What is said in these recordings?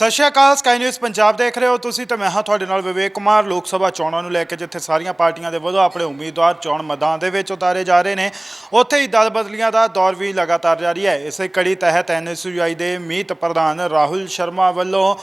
ਸਤਿ ਸ਼੍ਰੀ ਅਕਾਲ ਸਕਾਈ ਨਿਊਜ਼ ਪੰਜਾਬ ਦੇਖ ਰਹੇ ਹੋ ਤੁਸੀਂ ਤੇ ਮੈਂ ਹਾਂ ਤੁਹਾਡੇ ਨਾਲ ਵਿਵੇਕ ਕੁਮਾਰ। ਲੋਕ ਸਭਾ ਚੋਣਾਂ ਨੂੰ ਲੈ ਕੇ ਜਿੱਥੇ ਸਾਰੀਆਂ ਪਾਰਟੀਆਂ ਦੇ ਵੱਲੋਂ ਆਪਣੇ ਉਮੀਦਵਾਰ ਚੋਣ ਮੈਦਾਨ ਦੇ ਵਿੱਚ ਉਤਾਰੇ ਜਾ ਰਹੇ ਨੇ, ਉੱਥੇ ਹੀ ਦਲ ਬਦਲੀਆਂ ਦਾ ਦੌਰ ਵੀ ਲਗਾਤਾਰ ਜਾਰੀ ਹੈ। ਇਸੇ ਕੜੀ ਤਹਿਤ ਐਨਐਸਯੂਆਈ ਦੇ ਮੀਤ ਪ੍ਰਧਾਨ ਰਾਹੁਲ ਸ਼ਰਮਾ ਵੱਲੋਂ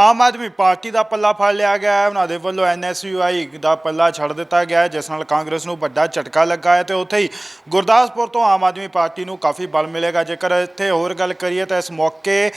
ਆਮ ਆਦਮੀ ਪਾਰਟੀ ਦਾ ਪੱਲਾ ਫੜ ਲਿਆ ਗਿਆ ਹੈ। ਉਹਨਾਂ ਦੇ ਵੱਲੋਂ ਐਨਐਸਯੂਆਈ ਦਾ ਪੱਲਾ ਛੱਡ ਦਿੱਤਾ ਗਿਆ ਹੈ, ਜਿਸ ਨਾਲ ਕਾਂਗਰਸ ਨੂੰ ਵੱਡਾ ਝਟਕਾ ਲੱਗਾ ਹੈ ਤੇ ਉੱਥੇ ਹੀ ਗੁਰਦਾਸਪੁਰ ਤੋਂ ਆਮ ਆਦਮੀ ਪਾਰਟੀ ਨੂੰ ਕਾਫੀ ਬਲ ਮਿਲੇਗਾ। ਜੇਕਰ ਇੱਥੇ ਹੋਰ ਗੱਲ ਕਰੀਏ ਤਾਂ ਇਸ ਮੌਕੇ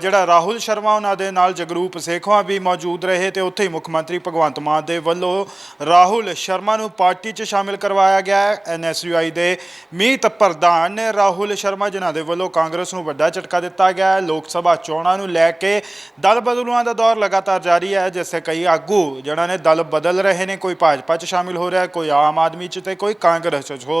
ਜਿਹੜਾ ਰਾਹੁਲ ਸ਼ਰਮਾ ਉਹਨਾਂ ਦੇ ਨਾਲ ਜਗਰੂਪ ਸੇਖਵਾ ਵੀ ਮੌਜੂਦ ਰਹੇ ਤੇ ਉੱਥੇ ਹੀ ਮੁੱਖ ਮੰਤਰੀ ਭਗਵੰਤ ਮਾਨ ਦੇ ਵੱਲੋਂ ਰਾਹੁਲ ਸ਼ਰਮਾ ਨੂੰ ਪਾਰਟੀ 'ਚ ਸ਼ਾਮਿਲ ਕਰਵਾਇਆ ਗਿਆ। ਹੈ ਐਨਐਸਯੂਆਈ ਦੇ ਮੀਤ ਪ੍ਰਧਾਨ ਨੇ ਰਾਹੁਲ ਸ਼ਰਮਾ, ਜਿਨ੍ਹਾਂ ਦੇ ਵੱਲੋਂ ਕਾਂਗਰਸ ਨੂੰ ਵੱਡਾ ਝਟਕਾ ਦਿੱਤਾ ਗਿਆ ਹੈ। ਲੋਕ ਸਭਾ ਚੋਣਾਂ ਨੂੰ ਲੈ ਕੇ ਦਲ ਬਦਲੂਆਂ ਦਾ ਦੌਰ ਲਗਾਤਾਰ ਜਾਰੀ ਹੈ ਜਿਵੇਂ ਕਈ ਆਗੂ ਜਿਹੜਾ ਨੇ ਦਲ ਬਦਲ ਰਹੇ ਨੇ, ਕੋਈ ਭਾਜਪਾ 'ਚ ਸ਼ਾਮਿਲ ਹੋ ਰਿਹਾ, ਕੋਈ ਆਮ ਆਦਮੀ 'ਚ ਤੇ ਕੋਈ ਕਾਂਗਰਸ 'ਚ। ਸੋ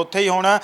ਉੱਥੇ ਹੀ ਹੁਣ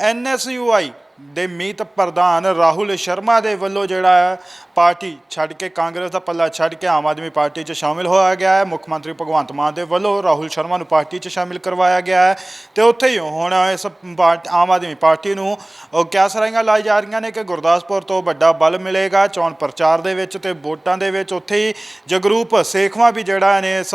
ਐਨਐਸਯੂਆਈ ਦੇ ਮੀਤ ਪ੍ਰਧਾਨ ਰਾਹੁਲ ਸ਼ਰਮਾ ਦੇ ਵੱਲੋਂ ਜਿਹੜਾ ਪਾਰਟੀ ਛੱਡ ਕੇ ਕਾਂਗਰਸ ਦਾ ਪੱਲਾ ਛੱਡ ਕੇ ਆਮ ਆਦਮੀ ਪਾਰਟੀ 'ਚ ਸ਼ਾਮਿਲ ਹੋਇਆ ਗਿਆ ਹੈ। ਮੁੱਖ ਮੰਤਰੀ ਭਗਵੰਤ ਮਾਨ ਦੇ ਵੱਲੋਂ ਰਾਹੁਲ ਸ਼ਰਮਾ ਨੂੰ ਪਾਰਟੀ 'ਚ ਸ਼ਾਮਿਲ ਕਰਵਾਇਆ ਗਿਆ ਹੈ ਤੇ ਉੱਥੇ ਹੀ ਹੁਣ ਇਸ ਪਾਰਟ- ਆਮ ਆਦਮੀ ਪਾਰਟੀ ਨੂੰ ਉਹ ਕਿਆ ਸਰਾਈਆਂ ਲਾਈ ਜਾ ਰਹੀਆਂ ਨੇ ਕਿ ਗੁਰਦਾਸਪੁਰ ਤੋਂ ਵੱਡਾ ਬਲ ਮਿਲੇਗਾ, ਚੋਣ ਪ੍ਰਚਾਰ ਦੇ ਵਿੱਚ ਤੇ ਵੋਟਾਂ ਦੇ ਵਿੱਚ ਉੱਥੇ ਹੀ ਜਗਰੂਪ ਸੇਖਵਾ ਵੀ ਜਿਹੜਾ ਨੇ ਇਸ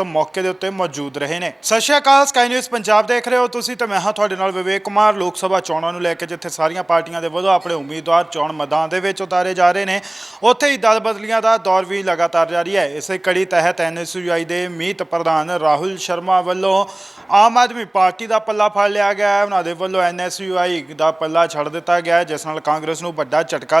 ਮੌਕੇ ਦੇ ਉੱਤੇ ਮੌਜੂਦ ਰਹੇ ਨੇ। ਸਤਿ ਸ਼੍ਰੀ ਅਕਾਲ, ਸਕਾਈ ਨਿਊਜ਼ ਪੰਜਾਬ ਦੇਖ ਰਹੇ ਹੋ ਤੁਸੀਂ ਤੇ ਮੈਂ ਹਾਂ ਤੁਹਾਡੇ ਨਾਲ ਵਿਵੇਕ ਕੁਮਾਰ। ਲੋਕ ਸਭਾ ਚੋਣਾਂ ਨੂੰ ਲੈ ਕੇ ਜਿੱਥੇ ਸਾਰੀਆਂ ਪਾਰਟੀਆਂ ਦੇ ਵੱਲੋਂ ਆਪਣੇ ਉਮੀਦਵਾਰ ਚੋਣ ਮੈਦਾਨ ਦੇ ਵਿੱਚ ਉਤਾਰੇ ਜਾ ਰਹੇ ਨੇ। ਉੱਥੇ ਹੀ ਦਲ ਬਦਲੀਆਂ ਦਾ ਦੌਰ ਵੀ ਲਗਾਤਾਰ ਜਾਰੀ ਹੈ। ਇਸੇ ਕੜੀ ਤਹਿਤ ਐਨਐਸਯੂਆਈ ਦੇ ਮੀਤ ਪ੍ਰਧਾਨ ਰਾਹੁਲ ਸ਼ਰਮਾ ਵੱਲੋਂ ਆਮ ਆਦਮੀ ਪਾਰਟੀ ਦਾ ਪੱਲਾ ਫੜ ਲਿਆ ਗਿਆ ਹੈ। ਉਹਨਾਂ ਦੇ ਵੱਲੋਂ ਐਨਐਸਯੂਆਈ ਦਾ ਪੱਲਾ ਛੱਡ ਦਿੱਤਾ ਗਿਆ ਹੈ, ਜਿਸ ਨਾਲ ਕਾਂਗਰਸ ਨੂੰ ਵੱਡਾ ਝਟਕਾ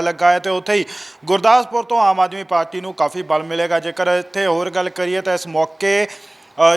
ਲੱਗਾ ਹੈ ਤੇ ਉੱਥੇ ਹੀ ਗੁਰਦਾਸਪੁਰ ਤੋਂ ਆਮ ਆਦਮੀ ਪਾਰਟੀ ਨੂੰ ਕਾਫੀ ਬਲ ਮਿਲੇਗਾ। ਜੇਕਰ ਇੱਥੇ ਹੋਰ ਗੱਲ ਕਰੀਏ ਤਾਂ ਇਸ ਮੌਕੇ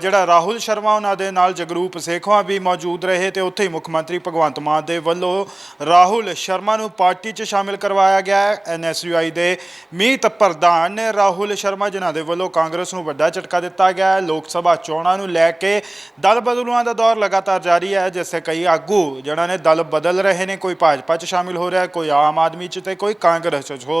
ਜਿਹੜਾ ਰਾਹੁਲ ਸ਼ਰਮਾ ਉਹਨਾਂ ਦੇ ਨਾਲ ਜਗਰੂਪ ਸੇਖਵਾ ਵੀ ਮੌਜੂਦ ਰਹੇ ਤੇ ਉੱਥੇ ਹੀ ਮੁੱਖ ਮੰਤਰੀ ਭਗਵੰਤ ਮਾਨ ਦੇ ਵੱਲੋਂ ਰਾਹੁਲ ਸ਼ਰਮਾ ਨੂੰ ਪਾਰਟੀ 'ਚ ਸ਼ਾਮਿਲ ਕਰਵਾਇਆ ਗਿਆ। ਹੈ ਐਨਐਸਯੂਆਈ ਦੇ ਮੀਤ ਪ੍ਰਧਾਨ ਨੇ ਰਾਹੁਲ ਸ਼ਰਮਾ, ਜਿਨ੍ਹਾਂ ਦੇ ਵੱਲੋਂ ਕਾਂਗਰਸ ਨੂੰ ਵੱਡਾ ਝਟਕਾ ਦਿੱਤਾ ਗਿਆ ਹੈ। ਲੋਕ ਸਭਾ ਚੋਣਾਂ ਨੂੰ ਲੈ ਕੇ ਦਲ ਬਦਲੂਆਂ ਦਾ ਦੌਰ ਲਗਾਤਾਰ ਜਾਰੀ ਹੈ ਜਿਵੇਂ ਕਈ ਆਗੂ ਜਿਹੜਾ ਨੇ ਦਲ ਬਦਲ ਰਹੇ ਨੇ, ਕੋਈ ਭਾਜਪਾ 'ਚ ਸ਼ਾਮਿਲ ਹੋ ਰਿਹਾ, ਕੋਈ ਆਮ ਆਦਮੀ 'ਚ ਤੇ ਕੋਈ ਕਾਂਗਰਸ 'ਚ। ਸੋ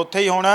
ਉੱਥੇ ਹੀ ਹੁਣ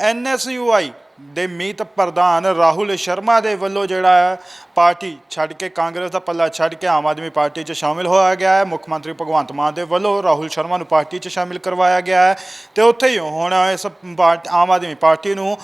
ਐਨਐਸਯੂਆਈ ਦੇ ਮੀਤ ਪ੍ਰਧਾਨ ਰਾਹੁਲ ਸ਼ਰਮਾ ਦੇ ਵੱਲੋਂ ਜਿਹੜਾ ਪਾਰਟੀ ਛੱਡ ਕੇ ਕਾਂਗਰਸ ਦਾ ਪੱਲਾ ਛੱਡ ਕੇ ਆਮ ਆਦਮੀ ਪਾਰਟੀ 'ਚ ਸ਼ਾਮਿਲ ਹੋਇਆ ਗਿਆ ਹੈ। ਮੁੱਖ ਮੰਤਰੀ ਭਗਵੰਤ ਮਾਨ ਦੇ ਵੱਲੋਂ ਰਾਹੁਲ ਸ਼ਰਮਾ ਨੂੰ ਪਾਰਟੀ 'ਚ ਸ਼ਾਮਿਲ ਕਰਵਾਇਆ ਗਿਆ ਹੈ ਤੇ ਉੱਥੇ ਹੀ ਹੁਣ ਇਸ ਪਾਰਟ- ਆਮ ਆਦਮੀ ਪਾਰਟੀ ਨੂੰ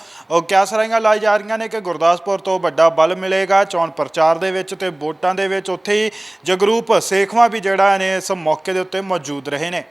ਕਿਆ ਸਰਾਈਆਂ ਲਾਈ ਜਾ ਰਹੀਆਂ ਨੇ ਕਿ ਗੁਰਦਾਸਪੁਰ ਤੋਂ ਵੱਡਾ ਬਲ ਮਿਲੇਗਾ। ਚੋਣ ਪ੍ਰਚਾਰ ਦੇ ਵਿੱਚ ਤੇ ਵੋਟਾਂ ਦੇ ਵਿੱਚ ਉੱਥੇ ਹੀ ਜਗਰੂਪ ਸੇਖਵਾ ਵੀ ਜਿਹੜਾ ਨੇ ਇਸ ਮੌਕੇ ਦੇ ਉੱਤੇ ਮੌਜੂਦ ਰਹੇ ਨੇ।